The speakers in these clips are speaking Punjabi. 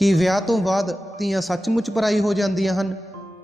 ਕਿ ਵਿਆਹ ਤੋਂ ਬਾਅਦ ਧੀਆਂ ਸੱਚਮੁੱਚ ਪਰਾਈ ਹੋ ਜਾਂਦੀਆਂ ਹਨ।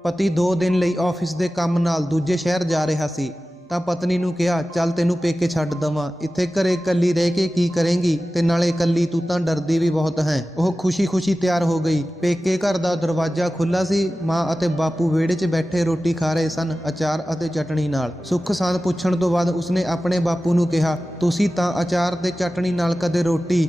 ਪਤੀ 2 ਦਿਨ ਲਈ ਆਫਿਸ ਦੇ ਕੰਮ ਨਾਲ ਦੂਜੇ ਸ਼ਹਿਰ ਜਾ ਰਿਹਾ ਸੀ। ਤਾਂ ਪਤਨੀ ਨੂੰ ਕਿਹਾ, ਚੱਲ ਤੈਨੂੰ ਪੇਕੇ ਛੱਡ ਦਵਾਂ। ਇੱਥੇ ਘਰੇ ਇਕੱਲੀ ਰਹਿ ਕੇ ਕੀ ਕਰੇਂਗੀ? ਤੇ ਨਾਲੇ ਇਕੱਲੀ ਤੂੰ ਤਾਂ ਡਰਦੀ ਵੀ ਬਹੁਤ ਹੈ। ਉਹ ਖੁਸ਼ੀ-ਖੁਸ਼ੀ ਤਿਆਰ ਹੋ ਗਈ। ਪੇਕੇ ਘਰ ਦਾ ਦਰਵਾਜ਼ਾ ਖੁੱਲਾ ਸੀ। ਮਾਂ ਅਤੇ ਬਾਪੂ ਵਿਹੜੇ 'ਚ ਬੈਠੇ ਰੋਟੀ ਖਾ ਰਹੇ ਸਨ, ਅਚਾਰ ਅਤੇ ਚਟਣੀ ਨਾਲ। ਸੁੱਖ ਸਾਂਦ ਪੁੱਛਣ ਤੋਂ ਬਾਅਦ ਉਸਨੇ ਆਪਣੇ ਬਾਪੂ ਨੂੰ ਕਿਹਾ, ਤੁਸੀਂ ਤਾਂ ਅਚਾਰ ਤੇ ਚਟਣੀ ਨਾਲ ਕਦੇ ਰੋਟੀ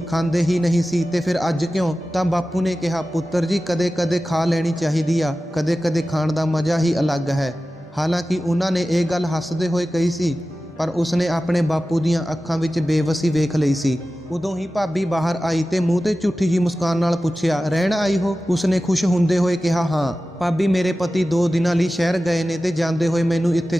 ਖਾਂਦੇ ਹੀ ਨਹੀਂ ਸੀ, ਤੇ ਫਿਰ ਅੱਜ ਕਿਉਂ? ਤਾਂ ਬਾਪੂ ਨੇ ਕਿਹਾ, ਪੁੱਤਰ ਜੀ, ਕਦੇ-ਕਦੇ ਖਾ ਲੈਣੀ ਚਾਹੀਦੀ ਆ। ਕਦੇ-ਕਦੇ ਖਾਣ ਦਾ ਮਜ਼ਾ ਹੀ ਅਲੱਗ ਹੈ। ਹਾਲਾਂਕਿ ਉਹਨਾਂ ਨੇ ਇਹ ਗੱਲ ਹੱਸਦੇ ਹੋਏ ਕਹੀ ਸੀ, ਪਰ ਉਸਨੇ ਆਪਣੇ ਬਾਪੂ ਦੀਆਂ ਅੱਖਾਂ ਵਿੱਚ ਬੇਵਸੀ ਵੇਖ ਲਈ ਸੀ। ਉਦੋਂ ਹੀ ਭਾਬੀ ਬਾਹਰ ਆਈ ਤੇ ਮੂੰਹ ਤੇ ਝੂਠੀ ਜੀ ਮੁਸਕਾਨ ਨਾਲ ਪੁੱਛਿਆ, ਰਹਿਣ ਆਈ ਹੋ? ਉਸਨੇ ਖੁਸ਼ ਹੁੰਦੇ ਹੋਏ ਕਿਹਾ, ਹਾਂ। ਭਾਬੀ ਮੇਰੇ ਪਤੀ 2 ਦਿਨਾਂ ਲਈ ਸ਼ਹਿਰ ਗਏ ਨੇ ਤੇ ਜਾਂਦੇ ਹੋਏ ਮੈਨੂੰ ਇੱਥੇ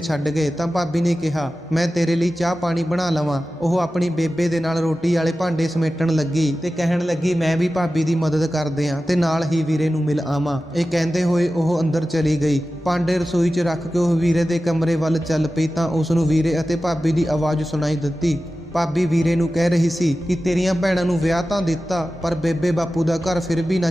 ਛੱਡ ਗਏ। ਤਾਂ ਭਾਬੀ ਨੇ ਕਿਹਾ, ਮੈਂ ਤੇਰੇ ਲਈ ਚਾਹ ਪਾਣੀ ਬਣਾ ਲਵਾਂ। ਉਹ ਆਪਣੀ ਬੇਬੇ ਦੇ ਨਾਲ ਰੋਟੀ ਵਾਲੇ ਭਾਂਡੇ ਸਮੇਟਣ ਲੱਗੀ ਤੇ ਕਹਿਣ ਲੱਗੀ, ਮੈਂ ਵੀ ਭਾਬੀ ਦੀ ਮਦਦ ਕਰਦੇ ਆ ਤੇ ਨਾਲ ਹੀ ਵੀਰੇ ਨੂੰ ਮਿਲ ਆਵਾਂ। ਇਹ ਕਹਿੰਦੇ ਹੋਏ ਉਹ ਅੰਦਰ ਚਲੀ ਗਈ। ਭਾਂਡੇ ਰਸੋਈ 'ਚ ਰੱਖ ਕੇ ਉਹ ਵੀਰੇ ਦੇ ਕਮਰੇ ਵੱਲ ਚੱਲ ਪਈ ਤਾਂ ਉਸ ਨੂੰ ਵੀਰੇ ਅਤੇ ਭਾਬੀ ਦੀ ਆਵਾਜ਼ ਸੁਣਾਈ ਦਿੱਤੀ। ਭਾਬੀ ਵੀਰੇ ਨੂੰ ਕਹਿ ਰਹੀ ਸੀ ਕਿ ਤੇਰੀਆਂ ਭੈਣਾਂ ਨੂੰ ਵਿਆਹ ਤਾਂ ਦਿੱਤਾ, ਪਰ ਬੇਬੇ ਬਾਪੂ ਦਾ ਘਰ ਫਿਰ ਵੀ ਨਾ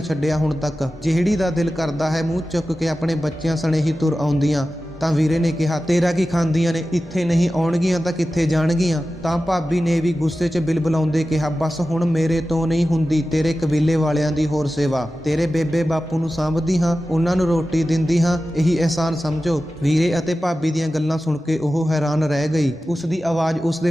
ਛੱਡਿਆ ਹੁਣ ਤੱਕ। ਜਿਹੜੀ ਦਾ ਦਿਲ ਕਰਦਾ ਹੈ ਮੂੰਹ ਚੁੱਕ ਕੇ ਆਪਣੇ ਬੱਚਿਆਂ ਸਣੇ ਹੀ ਤੁਰ ਆਉਂਦੀਆਂ। ਤਾਂ ਵੀਰੇ ਨੇ ਕਿਹਾ, ਤੇਰਾ ਕੀ ਖਾਂਦੀਆਂ ਨੇ? ਇੱਥੇ ਨਹੀਂ ਆਉਣਗੀਆਂ ਤਾਂ ਕਿੱਥੇ ਜਾਣਗੀਆਂ? ਤਾਂ ਭਾਬੀ ਨੇ ਵੀ ਗੁੱਸੇ 'ਚ ਬਿਲਬਲਾਉਂਦੇ ਕਿਹਾ, ਬਸ ਹੁਣ ਮੇਰੇ ਤੋਂ ਨਹੀਂ ਹੁੰਦੀ, ਤੇਰੇ ਕਬੀਲੇ ਵਾਲਿਆਂ ਦੀ ਹੋਰ ਸੇਵਾ। ਤੇਰੇ ਬੇਬੇ ਬਾਪੂ ਨੂੰ ਸਾਂਭਦੀ ਹਾਂ, ਉਹਨਾਂ ਨੂੰ ਰੋਟੀ ਦਿੰਦੀ ਹਾਂ, ਇਹੀ ਅਹਿਸਾਨ ਸਮਝੋ। ਵੀਰੇ ਅਤੇ ਭਾਬੀ ਦੀਆਂ ਗੱਲਾਂ ਸੁਣ ਕੇ ਉਹ ਹੈਰਾਨ ਰਹਿ ਗਈ। ਉਸ ਦੀ ਆਵਾਜ਼ ਉਸ ਦੇ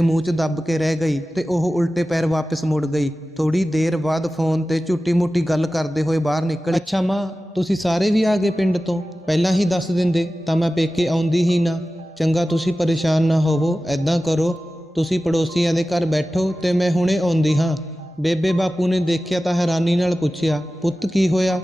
ਮੂੰਹ 'ਚ ਦੱਬ ਕੇ ਰਹਿ ਗਈ ਤੇ ਉਹ ਉਲਟੇ ਪੈਰ ਵਾਪਸ ਮੁੜ ਗਈ। ਥੋੜੀ ਦੇਰ ਬਾਅਦ ਫੋਨ ਤੇ ਝੂਟੀ-ਮੂਟੀ ਗੱਲ ਕਰਦੇ ਹੋਏ ਬਾਹਰ ਨਿਕਲੀ। ਅੱਛਾ ਮਾਂ ਤੁਸੀਂ ਸਾਰੇ ਵੀ ਆ ਗਏ ਪਿੰਡ ਤੋਂ, ਪਹਿਲਾਂ ਹੀ ਦੱਸ ਦਿੰਦੇ, ਤਾਂ ਮੈਂ ਪੇਕੇ ਆਉਂਦੀ ਹੀ ਨਾ। ਚੰਗਾ ਤੁਸੀਂ ਪਰੇਸ਼ਾਨ ਨਾ ਹੋਵੋ ਐਦਾਂ ਕਰੋ। ਤੁਸੀਂ ਪੜੋਸੀਆਂ ਦੇ ਘਰ ਬੈਠੋ ਤੇ ਮੈਂ ਹੁਣੇ ਆਉਂਦੀ ਹਾਂ। ਬੇਬੇ ਬਾਪੂ ਨੇ ਦੇਖਿਆ ਤਾਂ ਹੈਰਾਨੀ ਨਾਲ ਪੁੱਛਿਆ, ਪੁੱਤ ਕੀ ਹੋਇਆ?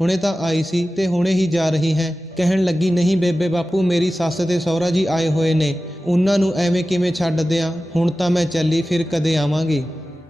ਹੁਣੇ ਤਾਂ ਆਈ ਸੀ ਤੇ ਹੁਣੇ ਹੀ ਜਾ ਰਹੀ ਹੈ। ਕਹਿਣ ਲੱਗੀ, ਨਹੀਂ ਬੇਬੇ ਬਾਪੂ, ਮੇਰੀ ਸੱਸ ਤੇ ਸਹੁਰਾ ਜੀ ਆਏ ਹੋਏ ਨੇ। ਉਹਨਾਂ ਨੂੰ ਐਵੇਂ ਕਿਵੇਂ ਛੱਡ ਦਿਆਂ ਹੁਣ ਤਾਂ ਮੈਂ ਚੱਲੀ, ਫਿਰ ਕਦੇ ਆਵਾਂਗੀ।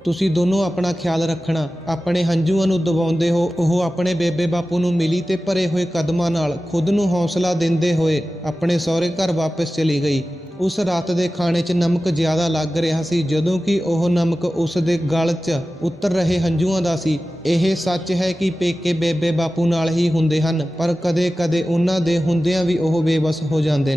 ਤੁਸੀਂ ਦੋਨੋਂ ਆਪਣਾ ਖਿਆਲ ਰੱਖਣਾ, ਆਪਣੇ ਹੰਝੂਆਂ ਨੂੰ ਦਬਾਉਂਦੇ ਹੋ, ਉਹ ਆਪਣੇ ਬੇਬੇ ਬਾਪੂ ਨੂੰ ਮਿਲੀ ਤੇ ਭਰੇ ਹੋਏ ਕਦਮਾਂ ਨਾਲ ਖੁਦ ਨੂੰ ਹੌਸਲਾ ਦਿੰਦੇ ਹੋਏ ਆਪਣੇ ਸਹੁਰੇ ਘਰ ਵਾਪਸ ਚਲੀ ਗਈ। ਉਸ ਰਾਤ ਦੇ ਖਾਣੇ 'ਚ ਨਮਕ ਜ਼ਿਆਦਾ ਲੱਗ ਰਿਹਾ ਸੀ, ਜਦੋਂ ਕਿ ਉਹ ਨਮਕ ਉਸ ਦੇ ਗਲ 'ਚ ਉਤਰ ਰਹੇ ਹੰਝੂਆਂ ਦਾ ਸੀ। ਇਹ ਸੱਚ ਹੈ ਕਿ ਪੇਕੇ ਬੇਬੇ ਬਾਪੂ ਨਾਲ ਹੀ ਹੁੰਦੇ ਹਨ, ਪਰ ਕਦੇ-ਕਦੇ ਉਹਨਾਂ ਦੇ ਹੁੰਦਿਆਂ ਵੀ ਉਹ ਬੇਬਸ ਹੋ ਜਾਂਦੇ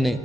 ਨੇ।